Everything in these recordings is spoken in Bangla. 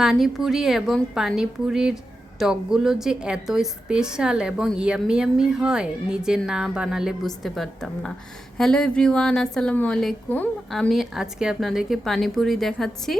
পানিপুরি এবং পানিপুরির টকগুলো যে এত স্পেশাল এবং ইয়াম্মি ইয়াম্মি হয়, নিজে না বানালে বুঝতে পারতাম না। হ্যালো এভরিওয়ান আসসালামু আলাইকুম। আমি আজকে আপনাদেরকে পানিপুরি দেখাচ্ছি।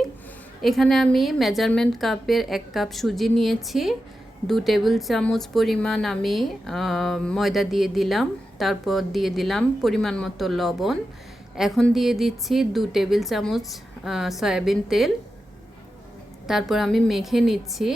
এখানে আমি মেজারমেন্ট কাপের এক কাপ সুজি নিয়েছি। দু টেবিল চামচ পরিমাণ আমি ময়দা দিয়ে দিলাম। তারপর দিয়ে দিলাম পরিমাণ মতো লবণ। এখন দিয়ে দিচ্ছি দু টেবিল চামচ সয়াবিন তেল। তারপর আমি মেখে নিচ্ছি।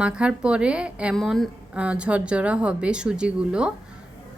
মাখার পরে এমন ঝরঝরা হবে সুজিগুলো।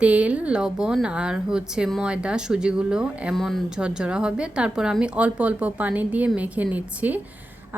তেল, লবণ আর হচ্ছে ময়দা সুজিগুলো এমন ঝরঝরা হবে। তারপর আমি অল্প অল্প পানি দিয়ে মেখে নিচ্ছি।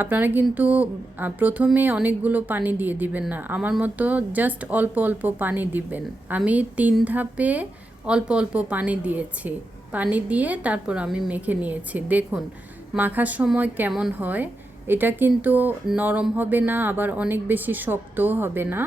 আপনারা কিন্তু প্রথমে অনেকগুলো পানি দিয়ে দিবেন না। আমার মতো জাস্ট অল্প অল্প পানি দিবেন। আমি তিন ধাপে অল্প অল্প পানি দিয়েছি। পানি দিয়ে তারপর আমি মেখে নিয়েছি। দেখুন, মাখার সময় কেমন হয়। এটা কিন্তু নরম হবে না, আবার অনেক বেশি শক্তও হবে না।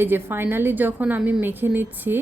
এই যে ফাইনালি যখন আমি মেখে নিচ্ছি,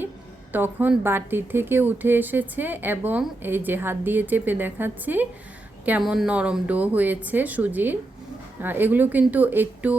তখন বাটি থেকে উঠে এসেছে এবং এই যে হাত দিয়ে চেপে দেখাচ্ছি কেমন নরম ডো হয়েছে সুজির। এগুলো কিন্তু একটু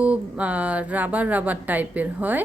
রাবার রাবার টাইপের হয়।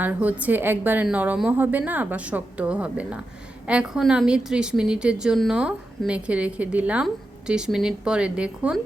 আর হচ্ছে একবারে নরমও হবে না, আবার শক্তও হবে না। এখন আমি 30 মিনিটের জন্য মেখে রেখে দিলাম। 30 মিনিট পরে দেখুন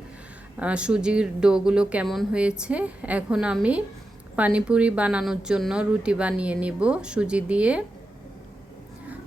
সুজির ডোগুলো কেমন হয়েছে? এখন আমি পানিপুরি বানানোর জন্য রুটি বানিয়ে নিব সুজি দিয়ে।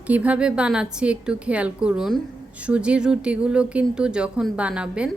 কীভাবে বানাচ্ছি একটু খেয়াল করুন। সুজির রুটিগুলো কিন্তু যখন বানাবেন,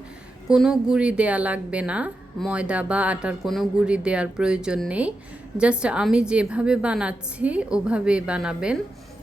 কোনো গুঁড়ি দেয়া লাগবে না। ময়দা বা আটার কোনো গুঁড়ি দেওয়ার প্রয়োজন নেই। জাস্ট আমি যেভাবে বানাচ্ছি, ওভাবেই বানাবেন।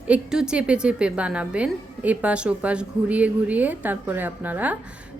একটু চেপে চেপে বানাবেন। এপাশ ওপাশ ঘুরিয়ে ঘুরিয়ে তারপরে আপনারা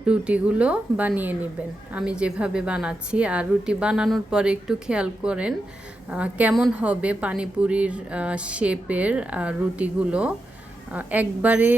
রুটিগুলো বানিয়ে নেবেন। আমি যেভাবে বানাচ্ছি আর রুটি বানানোর পরে একটু খেয়াল করেন কেমন হবে পানিপুরির শেপের রুটিগুলো। একবারে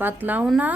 পাতলাও না,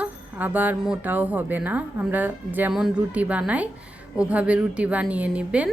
আবার মোটাও হবে না। আমরা যেমন রুটি বানাই, ওভাবে রুটি বানিয়ে নেবেন।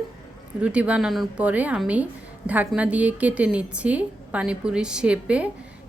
রুটি বানানোর পরে আমি ঢাকনা দিয়ে কেটে নিচ্ছি পানিপুরির শেপে।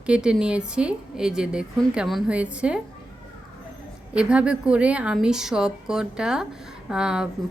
কেটে নিয়েছি। এই যে দেখুন কেমন হয়েছে। এভাবে করে আমি সব কটা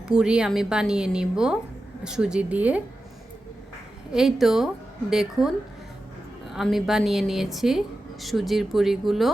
পুরি আমি বানিয়ে নিব সুজি দিয়ে। এই তো দেখুন, আমি বানিয়ে নিয়েছি সুজির পুরিগুলো।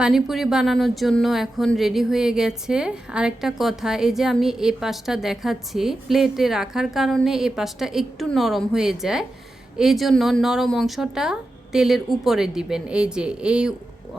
পানিপুরি বানানোর জন্য এখন রেডি হয়ে গেছে। আরেকটা কথা, এই যে আমি এই পাশটা দেখাচ্ছি, প্লেটে রাখার কারণে এ পাশটা একটু নরম হয়ে যায়। এই জন্য নরম অংশটা তেলের উপরে দিবেন, এই যে, এই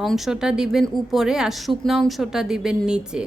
অংশটা দিবেন উপরে আর শুকনা অংশটা দিবেন নিচে।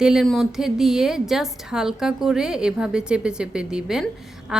তেলের মধ্যে দিয়ে জাস্ট হালকা করে এভাবে চেপে চেপে দিবেন।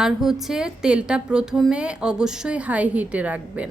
আর হচ্ছে তেলটা প্রথমে অবশ্যই হাই হিটে রাখবেন।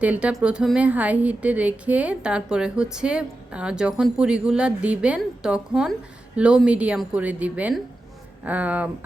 তেলটা প্রথমে হাই হিটে রেখে তারপরে হচ্ছে যখন পুরিগুলা দিবেন তখন লো মিডিয়াম করে দিবেন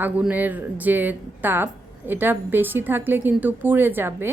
আগুনের যে তাপ। এটা বেশি থাকলে কিন্তু পুড়ে যাবে।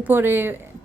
উপরে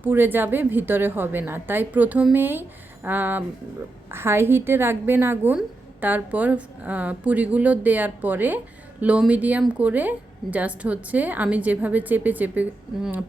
পুড়ে যাবে, ভিতরে হবে না। তাই প্রথমেই হাই হিটে রাখবেন আগুন, তারপর পুরিগুলো দেওয়ার পরে লো মিডিয়াম করে জাস্ট হচ্ছে আমি যেভাবে চেপে চেপে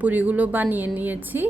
পুরিগুলো বানিয়ে নিয়েছি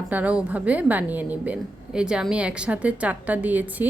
আপনারা ওভাবে বানিয়ে নেবেন। এই যে আমি একসাথে চারটা দিয়েছি,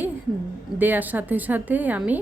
দেওয়ার সাথে সাথে আমি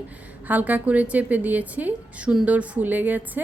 হালকা করে চেপে দিয়েছি, সুন্দর ফুলে গেছে।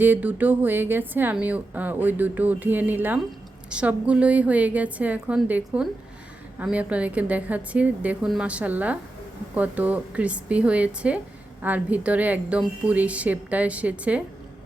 যে দুটো হয়ে গেছে, আমি ওই দুটো উঠিয়ে নিলাম। সবগুলোই হয়ে গেছে এখন, দেখুন। আমি আপনাদেরকে দেখাচ্ছি, দেখুন মাসাল্লাহ কত ক্রিস্পি হয়েছে। আর ভিতরে একদম পুরি শেপটা এসেছে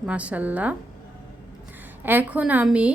মাসাল্লাহ এখন আমি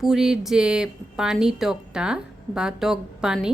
পুরীর যে পানি টকটা বা টক পানি,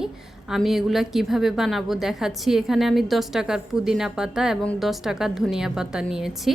আমি এগুলা কীভাবে বানাবো দেখাচ্ছি। এখানে আমি দশ টাকার পুদিনা পাতা এবং দশ টাকার ধনিয়া পাতা নিয়েছি।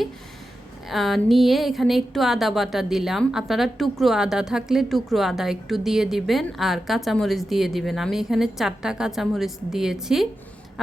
নিয়ে এখানে একটু আদা বাটা দিলাম। আপনারা টুকরো আদা থাকলে টুকরো আদা একটু দিয়ে দিবেন আর কাঁচামরিচ দিয়ে দিবেন। আমি এখানে চারটা কাঁচামরিচ দিয়েছি।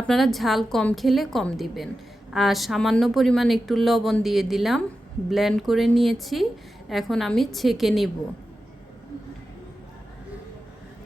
আপনারা ঝাল কম খেলে কম দিবেন। আর সামান্য পরিমাণ একটু লবণ দিয়ে দিলাম। ব্লেন্ড করে নিয়েছি। এখন আমি ছেঁকে নিব।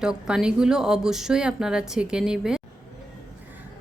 টক পানিগুলো অবশ্যই আপনারা ছেঁকে নেবেন।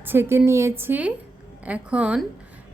ছেঁকে নিয়েছি। এখন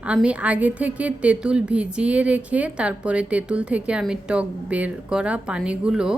আমি আগে থেকে তেঁতুল ভিজিয়ে রেখে তারপরে তেঁতুল থেকে আমি টক বের করা পানিগুলো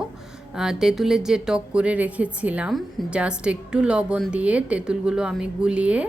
তেঁতুলের যে টক করে রেখেছিলাম জাস্ট একটু লবণ দিয়ে তেঁতুলগুলো আমি গুলিয়ে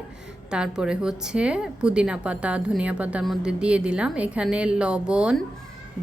তারপরে হচ্ছে পুদিনা পাতা, ধনিয়া পাতার মধ্যে দিয়ে দিলাম। এখানে লবণ,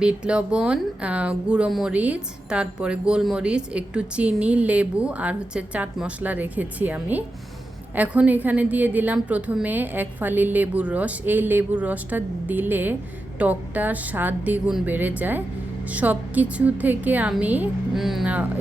বিট লবণ গুঁড়ো মরিচ, তারপরে গোলমরিচ, একটু চিনি, লেবু আর হচ্ছে চাট মশলা রেখেছি আমি। এখন এখানে দিয়ে দিলাম প্রথমে এক ফালি লেবুর রস। এই লেবুর রসটা দিলে টকটার স্বাদ দ্বিগুণ বেড়ে যায়। সব কিছু থেকে আমি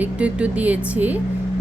একটু একটু দিয়েছি।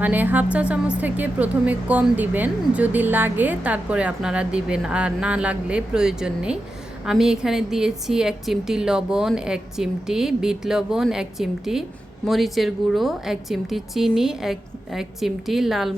মানে হাফ চা চামচ থেকে প্রথমে কম দিবেন। যদি লাগে তারপরে আপনারা দিবেন। আর না লাগলে প্রয়োজন নেই। আমি এখানে দিয়েছি এক চিমটি লবণ, এক চিমটি বিট লবণ, এক চিমটি মরিচের গুঁড়ো, এক চিমটি চিনি, এক এক চিমটি লাল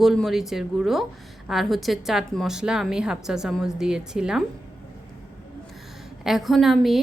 গোলমরিচের গুঁড়ো আর হচ্ছে চাট মশলা আমি হাফ চা চামচ দিয়েছিলাম। এখন আমি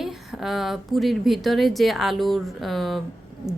পুরীর ভিতরে যে আলুর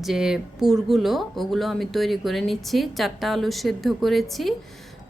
যে পুরগুলো, ওগুলো আমি তৈরি করে নিচ্ছি। চারটা আলু সেদ্ধ করেছি।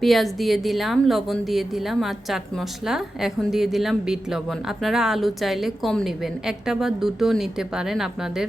পেঁয়াজ দিয়ে দিলাম, লবণ দিয়ে দিলাম আর চাট মশলা। এখন দিয়ে দিলাম বিট লবণ। আপনারা আলু চাইলে কম নেবেন। একটা বা দুটো নিতে পারেন আপনাদের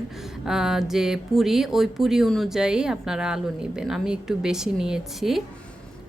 যে পুরি, ওই পুরি অনুযায়ী আপনারা আলু নেবেন। আমি একটু বেশি নিয়েছি।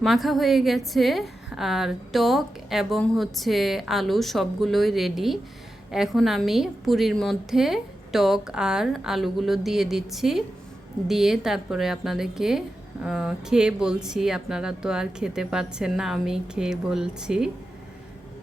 মাখা হয়ে গেছে আর টক এবং হচ্ছে আলু সবগুলোই রেডি এখন আমি পুরির মধ্যে টক আর আলুগুলো দিয়ে দিচ্ছি। দিয়ে তারপরে আপনাদেরকে খেয়ে বলছি, আপনারা তো আর খেতে পারছেন না, আমি খেয়ে বলছি।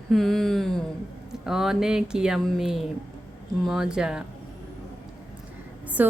হুম, অনেক ইয়াম্মি, মজা। সো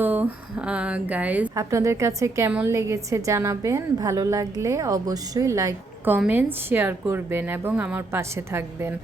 গাইজ আপনাদের কাছে কেমন লেগেছে জানাবেন? ভালো লাগলে অবশ্যই লাইক কমেন্ট শেয়ার করবেন এবং আমার পাশে থাকবেন।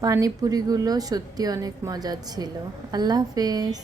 পানিপুরিগুলো সত্যি অনেক মজা ছিল। আল্লাহ হাফেজ।